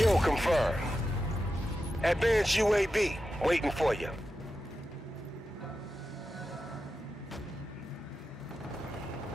Kill confirmed. Advanced UAV, waiting for you.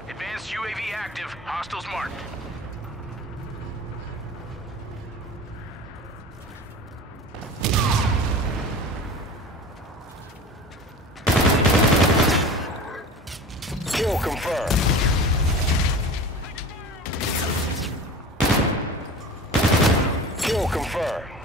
Advanced UAV active. Hostiles marked. Kill confirmed. Kill confirmed.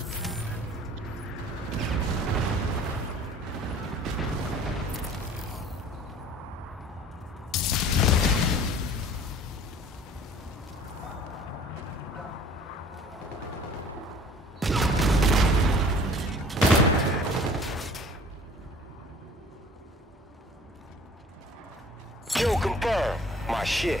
Kill confirmed. My shit.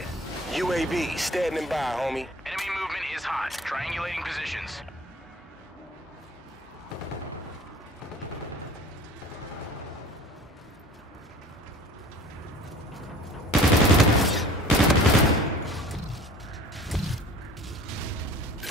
UAV standing by, homie. Enemy movement is hot. Triangulating positions.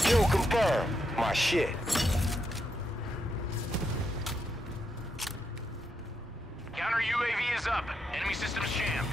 Kill confirmed. My shit. Counter UAV is up. Enemy systems jammed.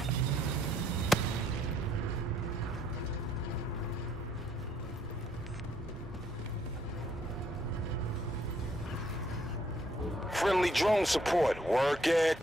Friendly drone support. Work it.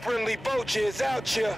Friendly is out here.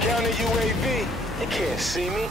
Counter UAV. You can't see me.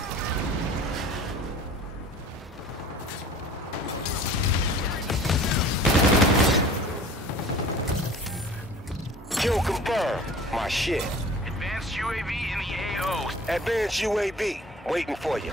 Confirmed. My shit. Advanced UAV in the AO. Advanced UAV, waiting for you.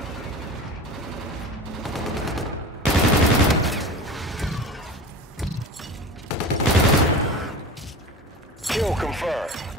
Kill confirmed.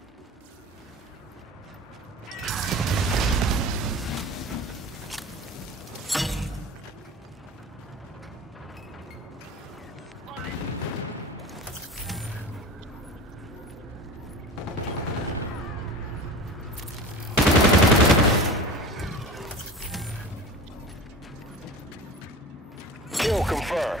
Confirmed.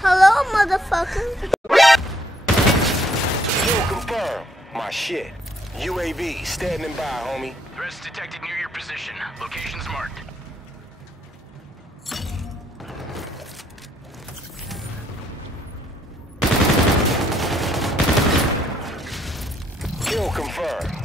Hello, motherfucker. Kill confirmed. My shit. UAV standing by, homie. Threats detected near your position. Locations marked. Kill confirmed.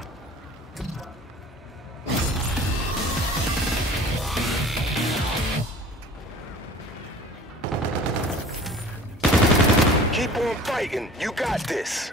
Keep on fighting. You got this.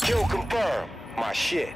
Kill confirmed. My shit.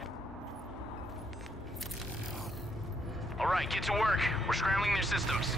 All right, get to work. We're scrambling their systems.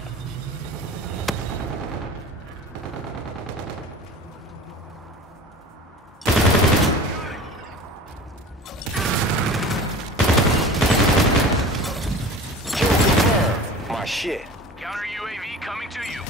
Kill confirmed. My shit. Counter UAV coming to you.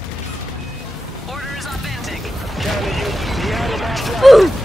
Order is authentic. Counter you.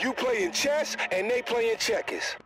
You playing chess and they playing checkers.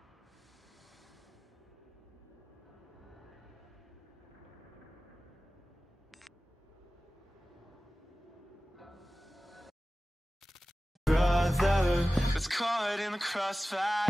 brother was caught in the crossfire.